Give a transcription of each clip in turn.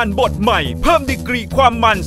านบทใหม่ เพิ่มดีกรีความมัน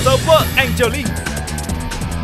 เซิร์ฟเวอร์แองเจลิง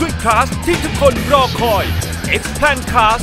ด้วยคลาสที่ทุกคนรอคอย Expand Class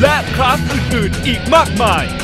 และคลาสอื่นๆอีกมากมาย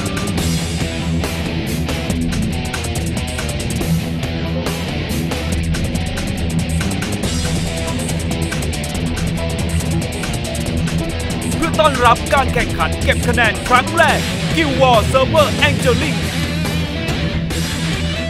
อต้อนรับการแข่งขันเก็บคะแนนครั้งแรก Guild War Server Angelic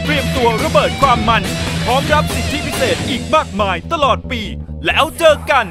เตรียมตัวระเบิดความมัน พร้อมรับสิทธิพิเศษอีกมากมายตลอดปี แล้วเจอกัน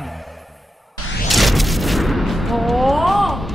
โอ้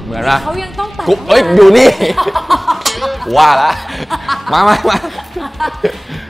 เหมือนปะเขายังต้องแต่งกุ๊บเอ้ยอยู่นี่ ว่าละมามามา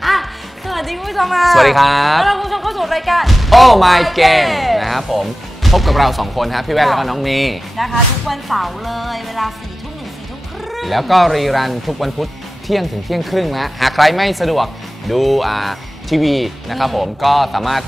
อะสวัสดีคุณผู้ชมค่ะสวัสดีครับ แล้วเราคุณผู้ชมเข้าสู่รายการโอ้ my game นะครับผม พบกับเราสองคนครับพี่แว่นแล้วก็น้องเมย์นะคะ ทุกวันเสาร์เลยเวลา4ี่ทุ่มถึงสี่ทุ่มครึ่งแล้วก็รีรันทุกวันพุธเที่ยงถึงเที่ยงครึ่งนะหากใครไม่สะดวกดูอ่าทีวีนะครับผมก็สามารถ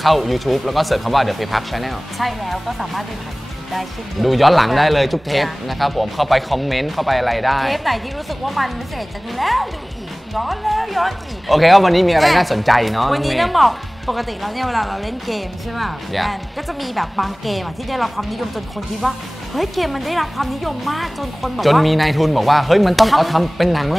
เข้า YouTube แล้วก็เสิร์ชคำว่า The Pay Park Channel ใช่แล้วก็สามารถดูผ่าน YouTube ได้เช่นเวกัดูย้อนหลังได้เลยทุกเทปจ้ะนะครับผมเข้าไปคอมเมนต์เข้าไปอะไรได้ เทปไหนที่รู้สึกว่ามันพิเศษจะดูแล้วดูอีก ย้อนแล้วย้อนอีก โอเคครับวันนี้มีอะไรน่าสนใจเนาะวันนี้องต้อเมงย์บอกปกติแล้วเนี่ยเวลาเราเล่นเกมใช่ป่ะ Yeah แอนก็จะมีแบบบางเกมอะที่ได้รับความนิยมจนคนคิดว่าเฮ้ยเกมมันได้รับความนิยมมากจนคนบอกจนว่ามีนายทุนบอกว่าเฮ้ยมันต้องทำเอาทำเป็นหนังแล้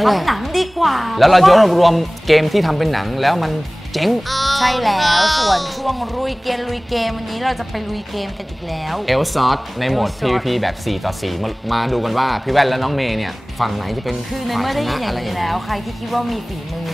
วแหละทำหนังดีกว่า แล้วเราพยะกว่รวมเกมที่ทำเป็นหนังแล้วมัน เจ๊ง ใช่แล้วส่วนช่วงลุยเกมลุยเกมวันนี้เราจะไปลุยเกมกันอีกแล้ว เอลซอสในโหมด Elsword PVP แบบ 4 ต่อ 4 มามาดูกันว่าพี่แว่นและน้องเมย์เนี่ย ฝั่งไหนจะเป็นคือในเมื่อได้ยินอย่างฝ่ชะะรนี้แล้ว ใครที่คิดว่ามีฝีมือ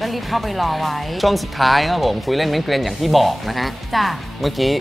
ก็รีบเข้าไปรอไว้ ช่วงสุดท้ายครับผมคุยเล่นเม้นเกรนอย่างที่บอกนะฮะจ้ะเมื่อกี้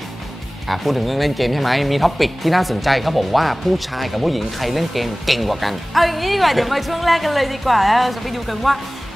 อะพูดถึงเรื่องเล่นเกมใช่ไหมมีท็อปปิกที่น่าสนใจครับผมว่าผู้ชายกับผู้หญิงใครเล่นเกมเก่งกว่ากัน เอาอย่างนี้ดีกว่าเดี๋ยวมาช่วงแรกกันเลยดีกว่าแล้วเราจะไปดูกันว่า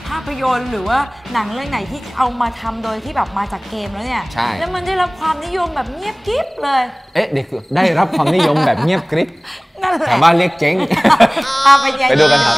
ภาพยนตร์หรือว่าหนังเรื่องไหนที่เอามาทำโดยที่แบบมาจากเกมแล้วเนี่ย ใช่ แล้วมันได้รับความนิยมแบบเงียบกิ๊บเลย เอ๊ะเด็กได้รับความนิยมแบบเงียบกริบนั่นแหละแต่บ้านเรียกเจ๊งเอาไปแยไปดูกันครับ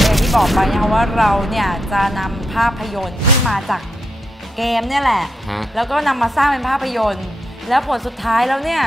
อย่างที่บอกไปนะคะว่าเราเนี่ยจะนำภาพยนตร์ที่มาจากเกมเนี่ยแหละฮะแล้วก็นำมาสร้างเป็นภาพยนตร์ แล้วผลสุดท้ายแล้วเนี่ย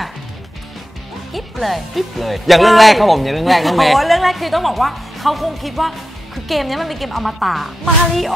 กิ๊บเลยปิ๊บเลย อย่างเรื่องแรกครับผมอย่างเรื่องแรกน้องเมโอ้ย์โหเรื่องแรกคือต้องบอกว่าเขาคงคิดว่าคือเกมเนี้ยมันเป็นเกมอมตะมาริโอ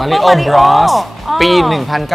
มาริโอบรอสปี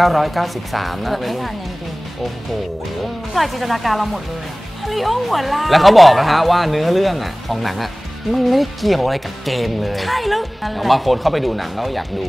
1993 นะเกิดเป็นไม่รุ่นทันจริงโอ้โหๆปลายจินตนาการเราหมดเลยอะมาริโอหัวล้านแล้วเขาบอกนะฮะว่าเนื้อเรื่องอะของหนังอะมันไม่ได้เกี่ยวอะไรกับเกมเลย ใช่แล้วนั่นแหแต่ละบางคนเข้าไปดูหนังแล้วอยากดู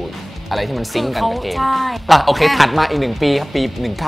อะไรที่มันซิงก์กันกับเกมใช่อะโอเคถัดมาอีกหนึ่งปีครับ ปี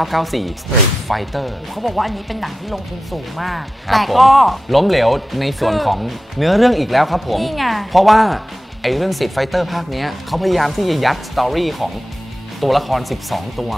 1994 Street Fighter เขาบอกว่าอันนี้เป็นหนังที่ลงทุนสูงมากครับแต่ผมก็ล้มเหลวในส่วนคือของเนื้อเรื่องอีกแล้วครับผมนี่ไงเพราะว่าไอ้เรื่อง Street Fighter ภาคเนี้ยเขาพยายามที่จะยัดสตอรี่ของตัวละคร 12 ตัว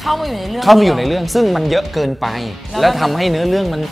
เข้ามาอยู่ในเรื่องเข้ามาอยู่ในเรื่องซึ่งมันเยอะเกินไป แล้วแล้วทำให้เนื้อเรื่องมัน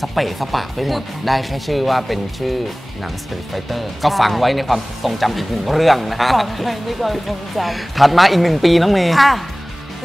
สเปะสปะไปหมดคือได้แค่ชื่อว่าเป็นชื่อหนัง Street Fighter ก็ฝังไว้ในความทรงจำอีกหนึ่งเรื่องนะฮะฟังไปด้วยความทรงจถัดมาอีกหนึ่งปีน้องเมย์ำอะ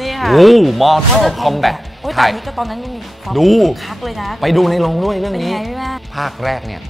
นี่ค่ะโอ้ Mortal Kombat โอ้ยแต่ถ่ายอันนี้ก็ตอนนั้นมีความดูคักเลยนะ ไปดูในโรงด้วยเรื่องเป็นนี้ไงพี่แม่ภาคแรกเนี่ย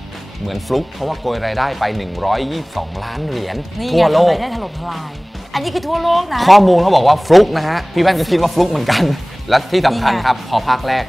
เหมือนฟลุกเพราะว่าโกยรายได้ไป 122 ล้านเหรียญนี่ทั่วโลไงกทำไมได้ถล่มทลาย อันนี้คือทั่วโลกนะ ข้อมูลเขาบอกว่าฟลุกนะฮะ พี่แว่นก็คิดว่าฟลุกเหมือนกัน และที่สำคัญนี่ไงครับ พอภาคแรก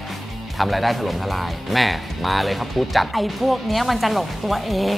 ทำรายได้ถล่มทลาย แม่มาเลยครับผู้จัดไอ้พวกเนี้ยมันจะหลงตัวเอง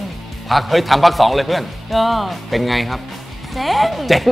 ภาคเฮ้ยทำภาคสองเลยเพื่อน เออเป็นไงครับ เจ๊ง เจ๊ง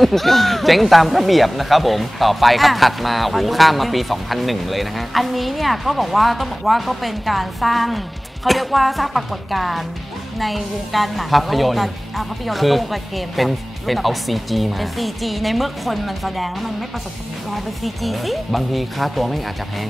เจ๊งตามระเบียบนะครับผมต่อไปครับอะถัดมาโอ้โหขอดู ข้ามมาปี 2001 เลยนะฮะ อันนี้เนี่ยก็บอกว่าต้องบอกว่าก็เป็นการสร้างเขาเรียกว่าสร้างปรากฏการณ์ ในวงการหนังภาพยนตร์แล้วก็วงการอะภาพยนตร์คืแล้วอก็วงการเกมเป็นแบบเป็นเอารูปแบบ CG มา เป็น CG ในเมื่อคนมันแสดงแล้วมันไม่ประสบความสำเร็จลองเป็น CG สิ บางทีค่าตัวไม่งอาจจะแพง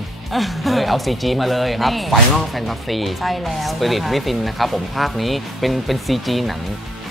เลยเอา CG มาเลยครับ นี่ Final Fantasy ใช่แล้ว Spirit นะคะ Within นะครับผมภาคนี้เป็นเป็น CG หนัง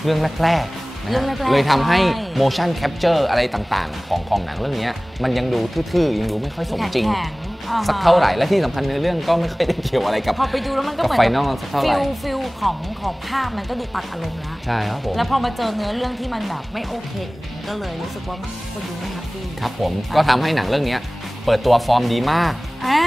เรื่องแรกๆ นะเรื่ฮะองแรกๆเลยทำให้ใช่ motion capture อะไรต่างๆ ของของหนังเรื่องเนี้ยมันยังดูทื่อๆ ยังดูไม่ค่อยสมจริงแข็ๆอ่ฮะสักเท่าไหร่และที่สำคัญในอเรื่องก็ไม่ค่อยได้เกี่ยวอะไรกับพอไปดูแล้วมันก็กับเหมือน Final สักเท่าไหร่ฟิลฟิลของของภาพมันก็ดูตัดอารมณ์แล้วใช่ครับผมแล้วพอมาเจอเนื้อเรื่องที่มันแบบไม่โอเคอีกมันก็เลยรู้สึกว่าคนดูไม่แฮปปี้ครับผมก็ทำให้หนังเรื่องเนี้ยเปิดตัวฟอร์มดีมากอ่า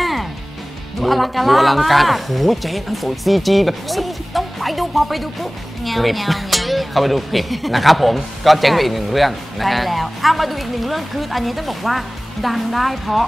ดูอลังการดูอลังการมากโอ้โหเจ๊อันสวย CG แบบเฮ้ยต้อง ไปดูพอไปดูปุ๊บเงี้ยวกริบเงี้ยวเงี้ยวเงี้ยวเข้าไปดูคลิปนะครับผมก็เจ๊งไปอีกหนึ่งเรื่องนะใช่ฮะ แล้วเอามาดูอีกหนึ่งเรื่องคืออันนี้ต้องบอกว่าดังได้เพราะ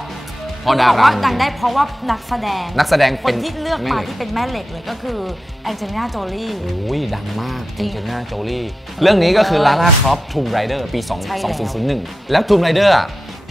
เพราะต้องบอกดาราว่าดังได้เพราะว่านักแสดง นักแสดงคเป็นนที่เลือกแม่มาเหล็กที่เป็นแม่เหล็กเลยก็คือแองเจลิน่าโจลี่ โอ้ยดังมากจริงเจนน่าโจลี่ เรื่องนี้ก็คือลาล่าครอปทูมไรเดอร์ปี ใช่แล้ว 2 2001 แล้วทูมไรเดอร์อะ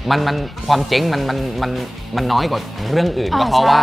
มันมันความเจ๊งมันมันมันมันน้อยกว่าเรื่องอื่นก็เพราะว่า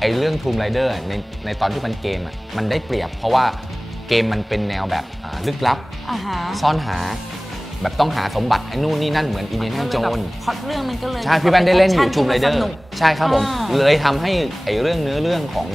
ไอ้เรื่องทูมไรเดอร์ในในตอนที่มันเกมอะมันได้เปรียบ เพราะว่าเกมมันเป็นแนวแบบอ่าลึกลับ อ่าฮะซ่อนหา แบบต้องหาสมบัติไอ้นู่นนี่นั่นเหมือนอินเดียนาโจน พล็อตเรื่องมันก็เลยใช่ พี่แว่นได้เล่นอยู่ทูมไรเดอร์สนุก ใช่ครับผม อ่า เลยทำให้ไอ้เรื่องเนื้อเรื่องของ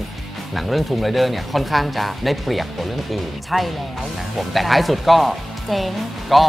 หนังเรื่องทูมไรเดอร์เนี่ยค่อนข้างจะได้เปรียบกว่าเรื่องอื่นใช่แล้ว นะครับผมแต่ท้ายสุดก็เจ๋งก็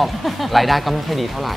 รายได้ก็ไม่ค่อยดีเท่าไหร่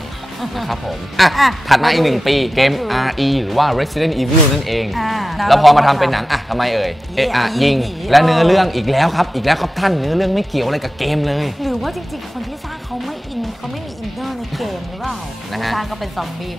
นะครับผมอะอะถัดมาอีกหนึ่งปีเกมคือ RE หรือว่า Resident Evil นั่นเอง อ่าแล้วพอมาทำเป็นหนังอะทำไมเอ่ยเอะอะผียิง ผีและเนื้อเรื่องอีกแล้วครับ อีกแล้วครับท่านเนื้อเรื่องไม่เกี่ยวอะไรกับเกมเลย หรือว่าจริงๆ คนที่สร้างเขาไม่อินเขาไม่มีอิน เนอร์ในเกมหรือเปล่านะฮะสร้างก็เป็นซอมบี้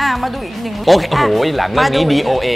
อะมาดูอีกหนึ่งโอเคโอ้โหหลังเรื่องนี้ มาดู DOA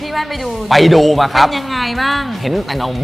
พี่แว่นไปดูไปดูมาครับ เป็นยังไงบ้าง เห็นแต่นม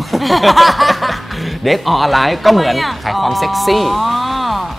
เด็กออนไลน์ก็เหมือนทำไะขายความเซ็กซี่ อ๋อ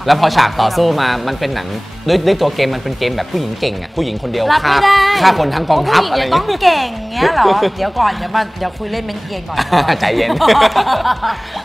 แล้วพอฉากต่อสู้มา มันเป็นหนังด้วยด้วยตัวเกมมันเป็นเกมแบบผู้หญิงเก่งอะ ผู้หญิงคนเดียวรับฆ่าไม่ได้ฆ่าคนทั้งกองทัพผู้หญิอะไรจะเงี้ต้องย เก่งเงี้ยเหรอ เดี๋ยวก่อน เดี๋ยวมาเดี๋ยวคุยเล่นเมนเกียนก่อน ใจเย็น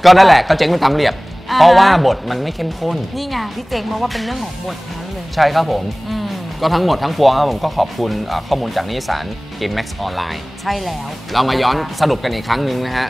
ก็นั่นแหละก็เจ๊งไปตามเรียบอ่า เพราะว่าบทมันไม่เข้มข้น นี่ไงพี่เจงเพราะว่าเป็นเรื่องของบททั้งนั้นเลย ใช่ครับผมอืมก็ทั้งหมดทั้งปวงครับผมก็ขอบคุณอ่าข้อมูลจากนิตยสารเกม Max ออนไลน์ใช่แล้ว เรามาย้อนสรุปกันอีกครั้งหนึ่งนะฮะ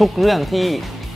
ทุกๆเรื่องที่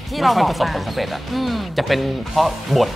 ที่ไม่เราค่อยบอกประสบมาผลสำเร็จอะอืมจะเป็นเพราะบท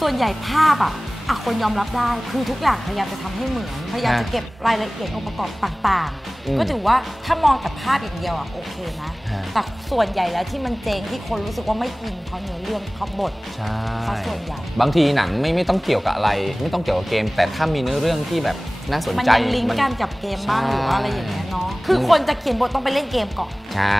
ส่วนใหญ่ภาพอะอะคนยอมรับได้ คือทุกอย่างพยายามจะทำให้เหมือน พยายามฮะจะเก็บรายละเอียดองค์ประกอบต่างอืมๆ ก็ถือว่าถ้ามองแต่ภาพอย่างเดียวอะโอเคนะฮะแต่ส่วนใหญ่แล้วที่มันเจงที่คนรู้สึกว่าไม่อินเพราะเนื้อเรื่องเพราะบทใช่ซะส่วนใหญ่บางทีหนังไม่ไม่ต้องเกี่ยวกับอะไร ไม่ต้องเกี่ยวกับเกม แต่ถ้ามีเนื้อเรื่องที่แบบน่าสนมันใจยังลิงก์กันกับเกมบ้างใช่หรือว่าอะไรอย่างเงี้ยเนาะคือคนจะเขียนบทต้องไปเล่นเกมก่อนใช่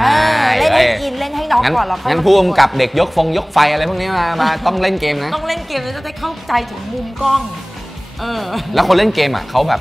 เออเล่นให้อ้ยกินเล่นให้น็อกงั้นก่อนแล้วค่อยงั้นมาผู้เขียนบทกำกับเด็กยกฟงยกไฟอะไรพวกนี้มามาต้องเล่นเกมนะต้องเล่นเกมแล้วจะได้เข้าใจถึงมุมกล้องเออแล้วคนเล่นเกมอะเขาแบบ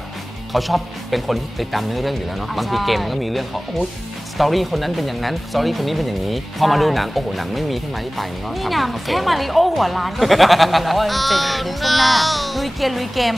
เขาชอบเป็นคนที่ติดตามเนื้อเรื่องอยู่แล้วเนาะอ่าบางทีใช่ เกมมันก็มีเรื่องเขาโอ้ยสตอรี่คนนั้นเป็นอย่างนั้นสตอรี่คนนี้เป็นอย่างนี้ พอมาดูหนังโอ้โหหนังไม่มีที่มาที่ไปมันก็นี่ทำไงให้เขาเฟลแค่มาริโอหัวล้านก็ไม่อยากดูแล้วอะจริงๆเดี๋ยวช่วงหน้าลุยเกมลุยเกม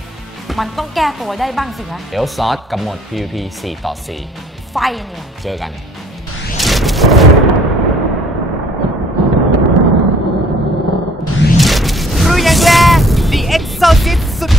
มันต้องแก้ตัวได้บ้างสินะเอลซอสกับหมด PVP 4 ต่อ ไฟเนี่ย 4 เจอกัน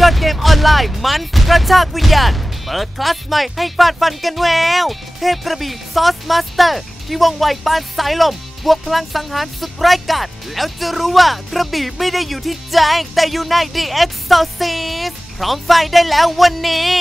ยอดเกมออนไลน์มันกระชากวิญญาณ เปิดคลาสใหม่ให้ฟาดฟันกันแวว เทพกระบี่ซอสมาสเตอร์ ที่ว่องไวปานสายลม บวกพลังสังหารสุดไร้กาดแล้วจะรู้ว่ากระบี่ไม่ได้อยู่ที่แจงแต่อยู่ใน The Exorcist พร้อมไฟได้แล้ววันนี้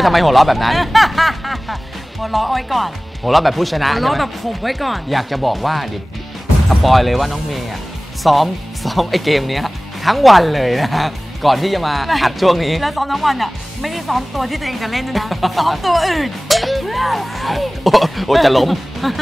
ฮ้ยทำไมหัวเราะแบบนั้น หัวล้อเอาไว้ก่อน หัวเราะแบบผู้ชนะหัวใช่ล้อไหมแบบผมไว้ก่อน อยากจะบอกว่าเดี๋ยวสปอยเลยว่าน้องเมย์อะซ้อมซ้อมไอเกมเนี้ยทั้งวันเลยนะฮะก่อนที่จะมาอัดช่วงนี้ แล้วซ้อมทั้งวันอะไม่ได้ซ้อมตัวที่ตัวเองจะเล่นด้วยนะ ซ้อมตัวอื่นเพื่ออะไรโอ้โอ้จะล้ม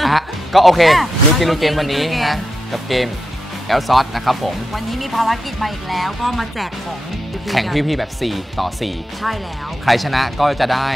นะฮะก็โอเคอะลุยเกมมาลุยเกมวันนี้ลุยเกมนะกับเกม แอลซอสนะครับผม วันนี้มีภารกิจมาอีกแล้วก็มาแจกของแข่งกันพี่ๆแบบ 4 ต่อใช่แล้ว4ใครชนะก็จะได้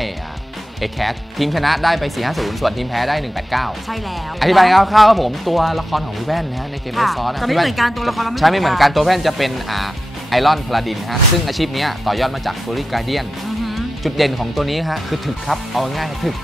เอแคสทีมชนะได้ไป 450 ส่วนทีมแพ้ได้ 189 ใช่แล้ว อธิบายคร่าวๆครับผมตัวละครของพี่แว่นนะฮะในเกมแอค่ะลซอสจะไม่เหมือนกันตัวละครเราไม่ใช่ไม่เหมือนกันเหมือนกันตัวแว่นจะเป็นอ่าไอรอนพลาดินฮะซึ่งอาชีพเนี้ยต่อยอดมาจากฟูรี่การเดียนอือหือจุดเด่นของตัวนี้ฮะคือถึกครับ เอาง่ายๆถึก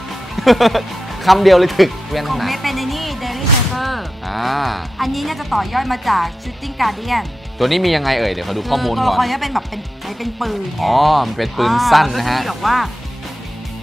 คำเดียวเลยถึกเวียนของหนาเมย์เป็นในนี่ Daily Saver อ่าอันนี้เนี่ยจะต่อยอดมาจาก Shooting Guardian ตัวนี้มียังไงเอ่ย เดี๋ยวขอดูข้อมูลตัวก่อละครนเนี้เป็นแบบเป็นใช้เป็นปืนไงอ๋อ มันเป็นปืนสั้นนะฮะอ่าแล้วก็จมีแบบว่า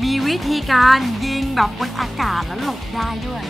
มีวิธีการยิงแบบบนอากาศแล้วหลบได้ด้วย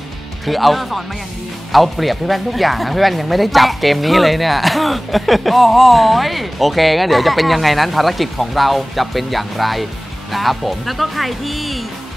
คือเอาทรนนร์สอนมาอย่างดีเอาเปรียบพี่แว่นทุกอย่างนะพี่แว่นยังไม่ได้จับไม่เกมนี้เลยเนี่ย โอ้โหยโอเคงั้นเดี๋ยวจะเป็นยังไงนั้นภารกิจของเราจะเป็นอย่างไรนะครับผม แล้วก็ใครที่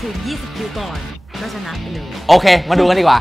ถึง 20 คิวก่อนก็ชนะไปเลย โอเค มาดูกันดีกว่า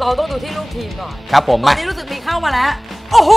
เราต้องดูที่ลูกทีมก่อนครับผมตอนนี้รู้สึกมีเข้ามาแล้ว โอ้โห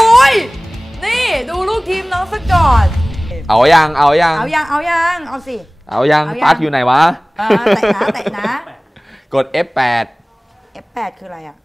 นี่ดูลูกทีมน้องสักก่อน เอายังเอายังเอายังเอายังเอาสิ เอายังปัดอยู่ไหนวะเตะนะเตะนะ กด F8 F8 คืออะไรอะ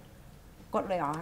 กดเลยเหรอ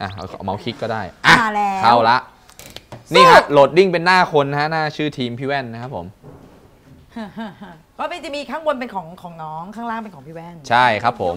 อะเอาเมาส์คลิกก็ได้อะเข้าละนี่ครับโหลดดิ้งเป็นหน้าคนฮะหน้าชื่อทีมพี่แว่นนะครับผมก็เป็นจะมีข้างบนเป็นของของน้องข้างล่างเป็นของพี่แว่น ใช่ครับผม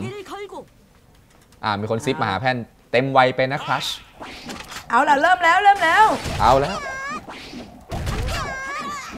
อ่ามีคนซิปมาหาแพนเต็มวัยไปนะครัชเอาล่ะเริ่มแล้วเริ่มแล้ว เอาแล้ว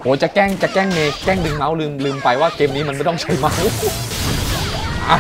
โหจะแกล้งจะแกล้งเมย์แกล้งดึงเมาส์ลืมลืมไปว่าเกมนี้มันไม่ต้องใช้เมาส์อะ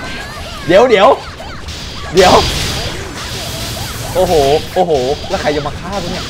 เดี๋ยวเดี๋ยวเดี๋ยว โอ้โห โอ้โห แล้วใครจะมาฆ่ากูเนี่ย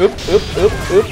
อึ๊บอึ๊บอึ๊บอึ๊บ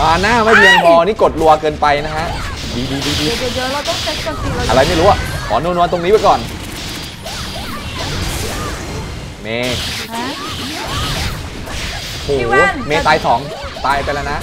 มาหน้าไม่เพียงพอนี่กดรัวเกินไปนะฮะ ดีดีดีดีเดี๋ยวเดี๋ยวเราต้องเซ็ตกันสิเราอะไรไม่รู้อะ ขอนัวๆตรงนี้ไว้ก่อน เมย์ฮะโอ้โหพี่แว่น เมย์ตายสองตายไปแล้วนะ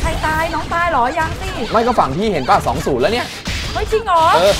ใครตายน้องตายเหรอยังสิไม่ก็ฝั่งพี่เห็นป่ะสองศูนย์แล้วเนี่ย เฮ้ยจริงเหรอ เออ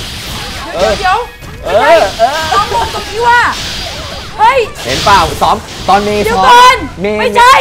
เอเดี๋ยวอเดี๋ยวเอไม่ใช่อเออ ต้องลงตรงนี้ว่า เฮ้ย เห็นเปล่าซ้อมตอนเมย์เดี๋ยวซ้อก่อมนเมย์ไม่ใช่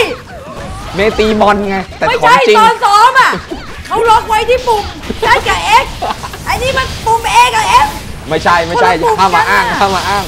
เมย์ตีบอลไง แต่ไม่ของใช่จริง ตอนซ้อมอะ เขาล็อกไว้ที่ปุ่มด้านกับ X ไอ้นี่มันปุ่ม A กับ F ไม่ใช่ไม่ใช่คนละห้ามมาปุ่มกันอ้างอะห้ามมาอ้าง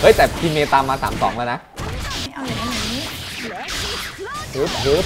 เฮ้ยแต่พี่เมย์ตามมา 3 2 แล้วนะเอาอย่างนั้นอย่างนี้ฮึบฮึบ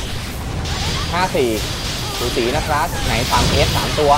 ห้าสี่สูสีนะครับไหนสามเอสสามตัว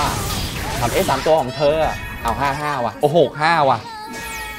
สามเอสสามตัวของเธอ เอาห้าห้าว่ะ โอ้โหห้าว่ะ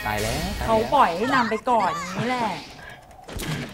ตายแล้วตายเขาแล้วปล่อยให้นำไปก่อนอย่างนี้แหละ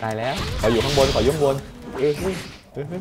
ตายแล้วขออยู่ข้างบนขออยู่ข้างบนเออเฮ้ยเออเฮ้ย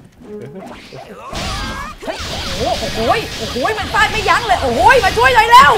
เฮ้ยโอ้โหโอ้โหโอ้โหมันฟาดไม่ยั้งเลย โอ้โหมาช่วยหน่อยแล้ว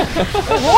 โอ้โห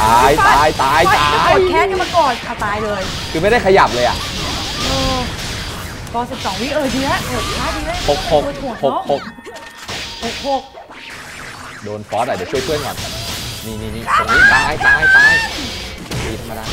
ตายตายตายฟดตาไม่ยกดแค้นกันมาก่อนเอาตายเลย คือไม่ได้ขยับเลยอะเออก็สิบสองวิเออดีแล้วเออช้าดีแล้วหกหกตัวถ่วงหกหกหกหกโดนฟอสอะเดี๋ยวช่วยเพื่อนก่อนนี่นี่นี่ตรงนี้ตายตายตายตีธรรมดา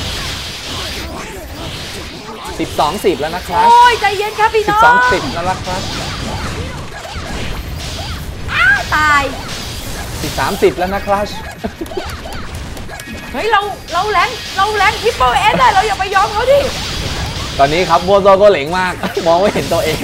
สิบสองสิบแล้วนะครับโอ้ยใจเย็นครับพี่สิบน้องสองสิบแล้วนะครับตายสิบสามสิบแล้วนะครับ เฮ้ยเราเราแรงเราแรงทริปเปิลเอสได้เราอย่าไปยอมเขาดิ ตอนนี้ครับบัวโซก็เหลงมาก มองไม่เห็นตัวเอง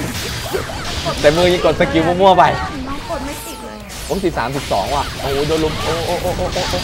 แต่มือยังกดสกิลมั่วๆไปน้องกดไม่ติดเลยผมสิบสามสิบสองว่ะ โอ้โหโดนลุมโอ้โอ้โอ้โอ้โอ้โอ้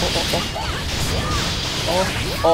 โอ้โอ้โอ้โอ้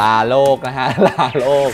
ลาโลกนะฮะ ลาโลก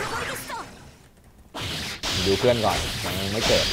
ดูเพื่อนก่อนยังไม่เกิด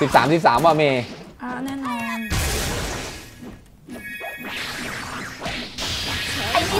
สิบสามสิบสามว่ะเมย์อ่าแน่นอน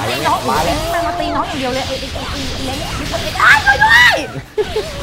ตีน้องมาแล้วมันมาตีน้องอย่างเดียวเลยไอ้ไอ้ไอ้ไอ้เล้งทริปเลเอสอ้ช่วยด้วย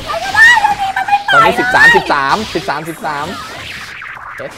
ช่วยด้วยเดี๋ยวนี้มันไม่ปตอนล่อยนี้สิบสามสิบสามสิบสามสิบสาม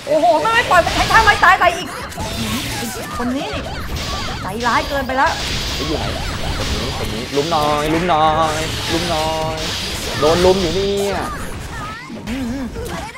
โอ้โหมันไม่ปล่อยมันใช้ท่าไม้ตายไปอีกคนนี้นี่ใจร้ายเกินไปแล้วอยู่ไหนคนนี้คนนี้ลุ้มน้อยลุ้มน้อยลุ้มน้อยโดนลุ้มอยู่เนี่ย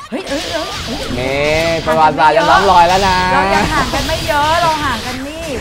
เฮ้ยเอ้ยเอ้ยเอ้ยเมย์ประวัติศาสตร์ยังล้อมรอยแล้วนะเรายังห่างกันไม่เยอะ เราห่างกัน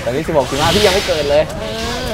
ตอนนี้ 16 15พี่ยังไม่เกิดเลยเออ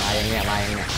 มายังเนี่ยมายังเนี่ย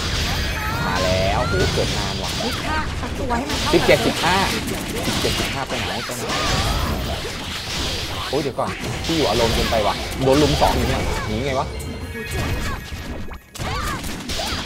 มาแล้วโอ้โหเกิดนานว่ะนี่ค่าสักตัวให้มันเท่าสิบเจ็ดกัสินบห้าสิบเจ็ดสิบห้าไปไหนไปไหนโอ้ยเดี๋ยวก่อนพี่อยู่อารมณ์เกินไปว่ะโดนลุมสองอยู่เนี่ยหนีไงวะ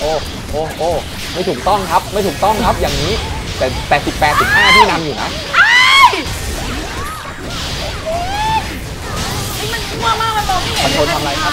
โอ้โอ้โอ้ไม่ถูกต้องครับไม่ถูกต้องครับอย่างนี้ แต่แต่สิบแปดสิบห้าพี่นำอยู่นะ มันมั่วมากมันมองไม่เห็นคอนโทรลทำอะไรครับ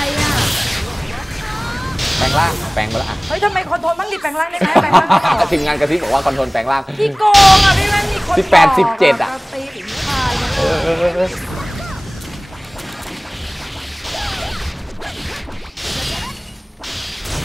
ใคอะแปลงร่างแปลงไปแล้วอะเฮ้ยทำไมคอนโทรลบ้างดิแปลงร่างได้ไหมแปลงร่างต่อทีมงานกระซิบบอกว่าคอนโทรลแปลงร่าง พี่โกงอะพี่แม่งมีคนสิบแปดสิบเจ็ดอะกตีถึงชายเออเออเออเออ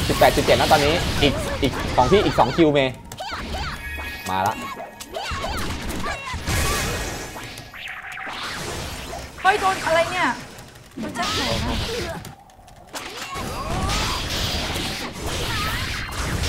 สิบแปดสิบเจ็ดนะตอนนี้อีกอีกของพี่อีกสองคิวเมย์มาละเฮ้ยโดนอะไรเนี่ย โดนจ็คไหนนะ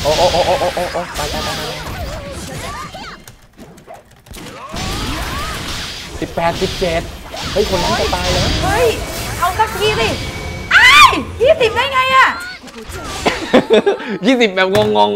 โอ้โอ้โอ้โอ้โอ้โอ้โอ้ตายตายตายสิบแปดสิบเจ็ดเฮ้ย คนนั้นจะตายแล้ว เฮ้ย เอาสักทีสิไอ้ยี่สิบได้ไงอะยี่สิบแบบงง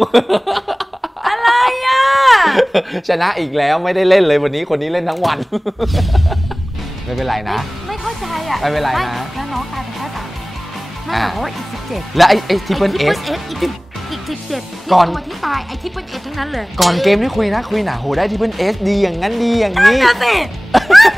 อะไรอะ ชนะอีกแล้วไม่ได้เล่นเลยวันนี้คนนี้เล่นทั้งวัน ไม่เป็นไรนะ ไม่เข้าใจอะไม่เป็นไรนะ แล้วน้องกลายเป็นแค่สามนั่นอ่าหมายความว่าอีกสิบเจ็ดแล้วไอ้ไอ้ทิปเปิลเอสอีกอีกที17ที่ก่อนตัวที่ตายไอ้ที่เป็นเอทั้งนั้นเลย ก่อนเกมที่คุยนะคุยหนาโหได้ที่เพื่อนเอสดีอย่างนั้นดีอย่างนั่นนี้นะสิ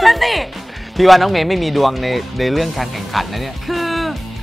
นั่นนะสิพี่ว่าน้องเมย์ไม่มีดวงในในเรื่องการแข่งขันนะเนี่ย คือ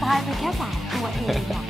ตายไปแค่สามตัวเองอะ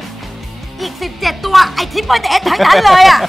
อีก 17 ตัวไอ้ที่เป็นเอทั้งนั้นเลยอะ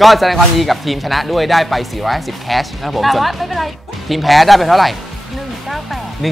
ก็แสดงความยินดีกับทีมชนะด้วยได้ไป 450 แคชนะครับผมแต่ส่วนว่าไม่เป็นไร ทีมแพ้ได้ไปเท่าไหร่ 198 189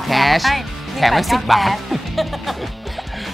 189แคชใช่แถมไว้189 10 บาท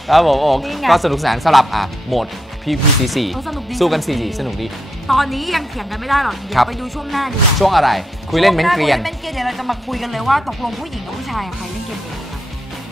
ครับผมโอ้นี่ไงก็สนุกสนานสลับอะโหมด PPCC เออสนุกดีสู้กัน สนุกดี 4 สนุกดี ตอนนี้ยังเถียงกันไม่ได้หรอกเดี๋ยครัวบไปดูช่วงหน้าดีกว่าช่วงอะไร คุยเล่นเม้นเกรียน ช่วงหาคุเล่นเม้นเกรียนเดี๋ยวเราจะมาคุยกันเลยว่าตกลงผู้หญิงกับผู้ชายอะใครเล่นเกมเก่งกว่ากัน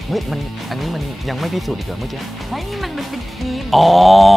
เฮ้ย มัน อันนี้มันยังไม่พิสูจน์อีกเหรอเมื่อกี้ เฮ้ยนี่มันมันเป็นทีมอ๋อ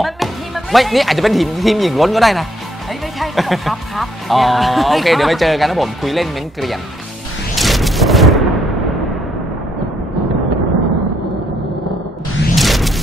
มันเป็นทีมมันไม่ไม่ นี่อาจจะเป็นทีมทีมหญิงล้นก็ได้นะ เฮ้ยไม่ใช่เขาบอกครับครับอ๋อโอเค เดี๋ยวไปเจอกันนะผมคุยเล่นเม้นเกรียน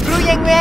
รู้ยังแง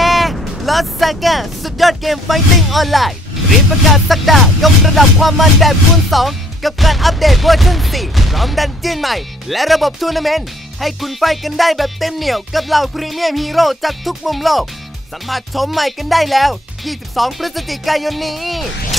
ลอสซาก้าสุดยอดเกมไฟติ้งออนไลน์เรียนประกาศสักดายกระดับความมันแบบคูณ2 กับการอัปเดตเวอร์ชัน4พร้อมดันเจียนใหม่ และระบบทัวร์นาเมนต์ ให้คุณไฟกันได้แบบเต็มเหนียวกับเหล่าพรีเมียมฮีโร่จากทุกมุมโลกสัมผัสชมใหม่กันได้แล้ว 22 พฤศจิกายนนี้รู้ยังแง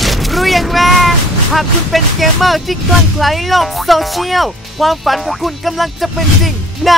หากคุณเป็นเกมเมอร์ที่คลั่งไคล้โลกโซเชียล ความฝันของคุณกำลังจะเป็นจริงใน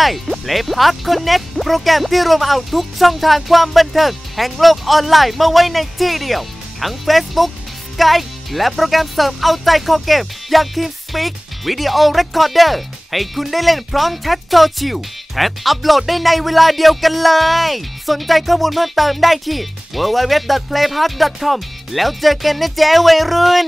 Play Park Connect โปรแกรมที่รวมเอาทุกช่องทางความบันเทิงแห่งโลกออนไลน์มาไว้ในที่เดียว ทั้ง Facebook Skype และโปรแกรมเสริมเอาใจคอเกม อย่าง TeamSpeak Video Recorder ให้คุณได้เล่นพร้อมแชทโชว์ชิวแถมอัปโหลดได้ในเวลาเดียวกันเลย สนใจข้อมูลเพิ่มเติมได้ที่ www.playpark.com แล้วเจอกันนะเจ๊วัยรุ่น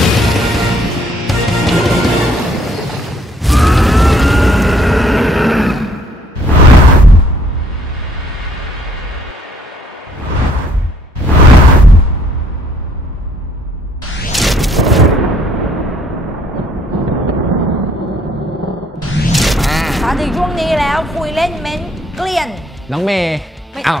องเมย์ไม่อ้าว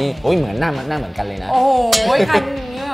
นี่โอ้ยเหมือนหน้าหน้าเหมือนกันเลยนะ โอ้โหคันเนี่ย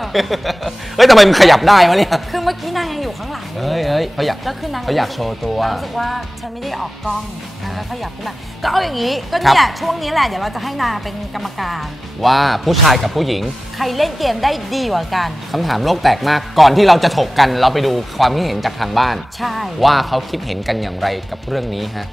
เฮ้ยทำไมมันขยับได้วะเนี่ย คือเมื่อกี้นางยังอยู่ข้างหลังเฮ้ยเฮ้ยเขาอยากแล้วคือนางเขาอยากโชว์ตัวนางรู้สึกว่าฉันไม่ได้ออกกล้องนางก็ขยับขึ้นมา ก็เอาอย่างนี้ ก็นี่แหละช่วงนี้แหละ เดี๋ยวเราจะให้นางเป็นกรรมการ ว่าผู้ชายกับผู้หญิง ใครเล่นเกมได้ดีกว่ากันคำถามโลกแตกมาก ก่อนที่เราจะถกกัน เราไปดูความคิดเห็นจากทางบ้าน ใช่ ว่าเขาคิดเห็นกันอย่างไรกับเรื่องนี้ฮะ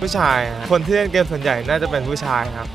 ผู้ชายครับคนที่เล่นเกมส่วนใหญ่น่าจะเป็นผู้ชายครับ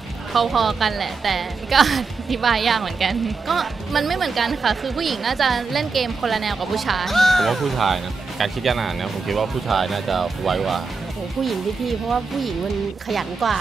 พอๆกันแหละ แต่ก็อธิบายยากเหมือนกัน ก็มันไม่เหมือนกันค่ะ คือผู้หญิงน่าจะเล่นเกมคนละแนวกับผู้ชายผมว่าผู้ชายนะการคิดการอ่านเนี่ยผมคิดว่าผู้ชายน่าจะไวกว่าโอ้ผู้หญิงพี่พี่เพราะว่าผู้หญิงมันขยันกว่า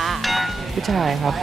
ผู้ชายครับ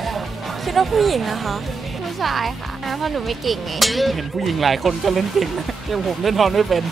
คิดว่าผู้หญิงนะคะ ผู้ชายค่ะเพราะหนูไม่เก่งไงเห็นผู้หญิงหลายคนก็เล่นเก่งนะเกมผมเล่นทอนไม่เป็น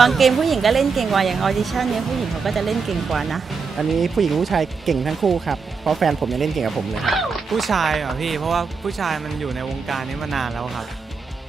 บางเกมผู้หญิงก็เล่นเก่งกว่าอย่างออดิชั่นเนี้ยผู้หญิงเขาก็จะเล่นเก่งกว่านะ อันนี้ผู้หญิงกับผู้ชายเก่งทั้งคู่ครับเพราะแฟนผมยังเล่นเก่งกับผมเลยครับผู้ชายเหรอพี่เพราะว่าผู้ชายมันอยู่ในวงการนี้มานานแล้วครับ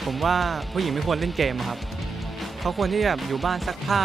ผมว่าผู้หญิงไม่ควรเล่นเกมครับเขาควรที่แบบอยู่บ้านซักผ้า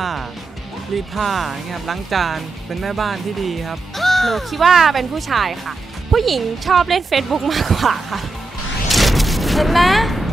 รีดผ้าอย่างเงี้ยครับล้างจานเป็นแม่บ้านที่ดีครับหนูคิดว่าเป็นผู้ชายค่ะ ผู้หญิงชอบเล่น Facebook มากกว่าค่ะ เห็นไหม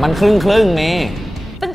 มันครึ่งครึ่งๆเมย์เป็น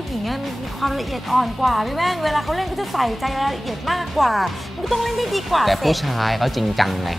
ผู้หญิงอะมันมีความละเอียดอ่อนกว่าพี่แม่นเวลาเขาเล่นก็จะใส่ใจรายละเอียดมากกว่า มันก็ต้องเล่นได้ดีกว่าแต่ผู้สิชายเขาจริงจังไง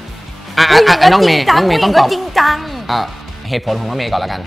อะผู้หญิอะงอะก็น้องจเมริงย์จังน้องเมผู้ย์หต้ญิองงตก็อบจริงจัง อะเหตุผลของน้องเมย์ก่อนละกัน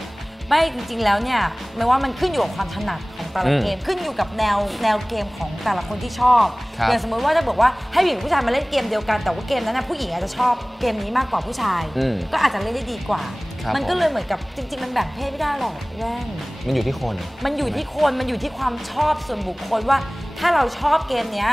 ไม่จริงๆแล้วเนี่ยไม่ว่ามันขึ้นอยู่กับความถนัดของแต่ละอืมเกม ขึ้นอยู่กับแนวแนวเกมของแต่ละคนที่ชอบครับอย่างสมมติว่าถ้าบอกว่าให้ผู้หญิงกับผู้ชายมาเล่นเกมเดียวกันแต่ว่าเกมนั้นนะผู้หญิงอาจจะชอบเกมนี้มากกว่าผู้ชาย อืมก็อาจจะเล่นได้ดีกว่า ครับมันก็ผม เลยเหมือนกับจริง ๆ มันแบ่งเพศไม่ได้หรอกแว่นมันอยู่ที่คน มันอยู่ที่คน มันอยู่ที่ความชอบส่วนบุคคลว่า ถ้าเราชอบเกมเนี้ย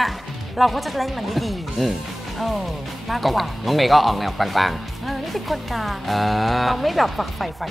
เราก็จะเล่นมันได้ดีอืมเออมากก็กว่าน้องเมย์ก็ออกแนวกลางเออนี่เป็นคนกลางๆอ่า เราไม่แบบฝักใฝ่ฝัน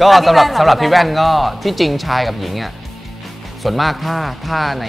ก็อะพี่สำหรับแว่นเหรอสำหรับพี่พี่แว่แว่นนก็ที่จริงชายกับหญิงอะส่วนมากถ้าถ้าใน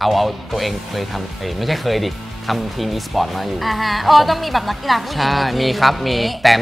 เอาเอาตัวเองเคยทำเอ้ยไม่ใช่เคยดิทำทีมอีสปอร์ตมาอยู่อ่าฮะครับอ๋อผมต้องมีแบบนักกีฬาผู้หญิงใช่ในทีมีครับมีนี้แต่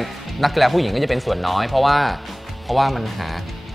นักกีฬาผู้หญิงก็จะเป็นส่วนน้อย เพราะว่าเพราะว่ามันหา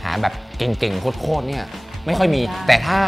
หาแบบเก่งๆโคตรๆเนี่ยไม่ค่อยมี แต่ถ้า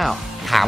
ถาม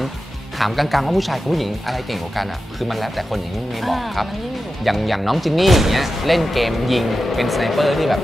ถามกลางๆว่าผู้ชายกับผู้หญิงอะไรเก่งกว่ากันอะคือมันแล้วแต่คนอย่างที่เมย์บอกครับมันยิ่งอยู่อย่างอย่างน้องจินนี่อย่างเงี้ยเล่นเกมยิงเป็นสไนเปอร์ที่แบบ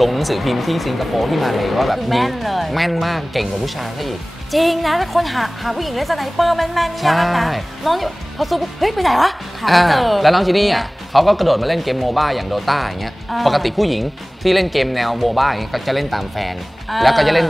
ลงหนังสือพิมพ์ที่สิงคโปร์ที่มาเลยว่าแบบคือแม่นยิงเลยแม่นมากเก่งกว่าผู้ชายซะอีก จริงนะแต่คนหาหาผู้หญิงเล่นสไนเปอร์แม่นๆนี่ยากนะ ใช่ น้องอยู่พอซูปุ๊บเฮ้ย ไปไหนวะหาไม่เจออ่าแล้วน้องจินนี่อะเขาก็กระโดดมาเล่นเกมโมบ้าอย่างโดตาอย่างเงี้ยอ่าปกติผู้หญิงที่เล่นเกมแนวโมบ้าอย่างเงี้ยก็จะเล่นตามแฟน อ่า แล้วก็จะเล่น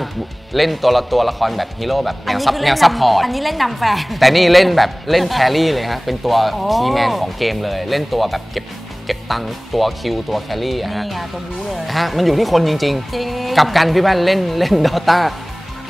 เล่นตัวละตัวละครแบบฮีโร่แบบแนวซับคือแนเล่วนซับพอร์ตนำอันนี้เล่นนำแฟน แต่นี่เล่นแบบเล่นแครี่เลยฮะ เป็นตัวโอ้ คีย์แมนของเกมเลย เล่นตัวแบบเก็บเก็บตังค์ตัวคิวตัวแครี่อะฮะนี่ไงตัวรู้เลย ฮะมันอยู่ที่คนจริงจริง ๆ กับกันพี่แว่นเล่นเล่นดอต้า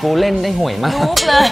กูเล่นได้ห่วยมากรู้เลย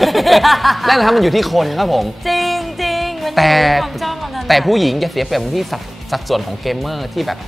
นั่นแหละครับมันอยู่ที่คนครับผม จริงจริงมันอยู่แต่ที่ความชอบความถนัดแต่ผู้หญิงจะเสียเปรียบตรงที่สัดสัดส่วนของเกมเมอร์ที่แบบ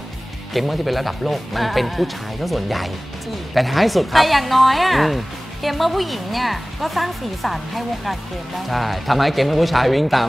เกมเมอร์ที่เป็นระดับโลกมันอ่าเป็นผู้ชายก็ส่วนใหญ่จริงแต่ท้ายสุดครัแต่บอย่างน้อยอะอืมเกมเมอร์ผู้หญิงเนี่ยก็สร้างสีสันให้วงการเกมได้ ใช่ทำให้เกมเมอร์ผู้ชายวิ่งตาม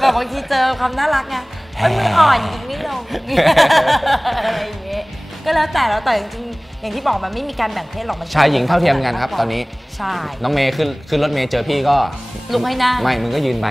แบบบางทีเจอความน่ารักไงเอ้ยมืออ่อนยิงไม่ลงอะไรอย่างเงี้ย ก็แล้วแต่แล้วแต่จริงๆอย่างที่บอกมันไม่มีการแบ่งเพศหรอกมันชายหญิงเท่าเทียมกันครับ ตอนนี้ใช่ น้องเมย์ขึ้นขึ้นรถเมย์เจอพี่ก็ลุกให้นั่ง ไม่มึงก็ยืนไป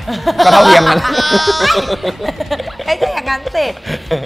ก็เท่าเทียมกันไอ้จะอย่างนั้นเสร็จ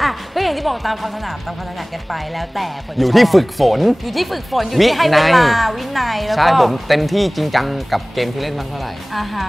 อะก็อย่างที่บอกตามความถนัดตามความถนัดกันไปแล้วแต่คนอยู่ที่ชบฝึกฝน อยู่ที่ฝึกฝนอยู่วิที่ให้เวนัยลาวินัยแล้วใช่ก็ผมเต็มที่จริงจังกับเกมที่เล่นมากเท่าไหร่อ่าฮะ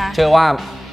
นะเชื่อว่า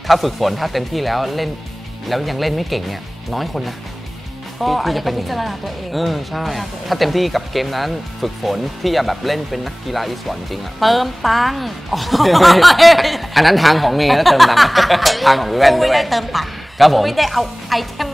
ถ้าฝึกฝนถ้าเต็มที่แล้วเล่นแล้วยังเล่นไม่เก่งเนี่ยน้อยคนนะ ก็ที่อันที่นี้จะเป็ก็นอพิย่างจารนี้ณาตัวเอง เออใช่พิจารณาตัวองถ้าเต็มที่กับเกมนั้นฝึกฝนที่จะแบบเล่นเป็นนักกีฬาอีสปอร์ตจริงอะเติมตังค์อ๋ออันนั้นทางของเมย์แล้วเติมตังค์ทางของพี่แว่นกูด้ไม่วยได้เติมตังค์ครับผมกูไม่ได้เอาไอเทม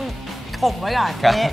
ถมไว้ก่อนครับนี่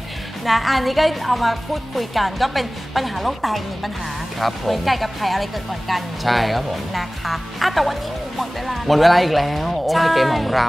นะอันนี้ก็เอามาพูดคุยกันก็เป็นปัญหาโลกแตกอีกหนึ่งปัญหาครับผมเหมือนไก่กับไข่อะไรเกิดก่อนกัน ใช่ครับผมนะคะอะแต่วันนี้หมดเวลาหมดเวลาอีกแล้ว โอ้ใช่ยเกมของเรา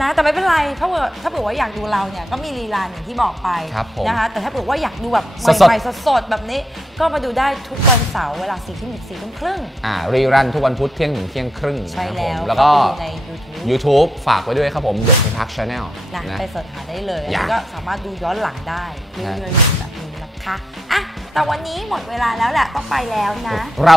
นะแต่ไม่เป็นไรถ้าเผื่อถ้าเผื่อว่าอยากดูเราเนี่ยก็มีลีลาอย่างที่บอกไปครับผมนะคะแต่ถ้าเผื่อว่าอยากดูแบบสดๆใหม่ๆสดๆแบบนี้ ก็มาดูได้ทุกวันเสาร์เวลา4ี่ทุ่มถึงสี่ทุ่มครึ่งอ่ารีรันทุกวันพุธเที่ยงถึงเที่ยงครึ่งใช่นะครับผมแล้วแล้วก็เข้าไปดูใน YouTube YouTube ฝากไว้ด้วยครับผม The Park Channel นะนะไปเสิร์ชหาได้เลยอยากแล้วก็สามารถดูย้อนหลังได้เรื่อยๆแบบนี้นะคะอะ แต่วันนี้หมดเวลาแล้วแหละต้องไปแล้วนะ เรา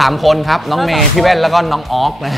สามคนครับ น้องเมเราย์สามคนพี่แว่นแล้วก็น้องออกนะ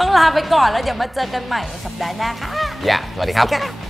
ต้องลาไปก่อนแล้วเดี๋ยวมาเจอกันใหม่ในสัปดาห์หน้าค่ะอย่าสวัสดีครับค่ะ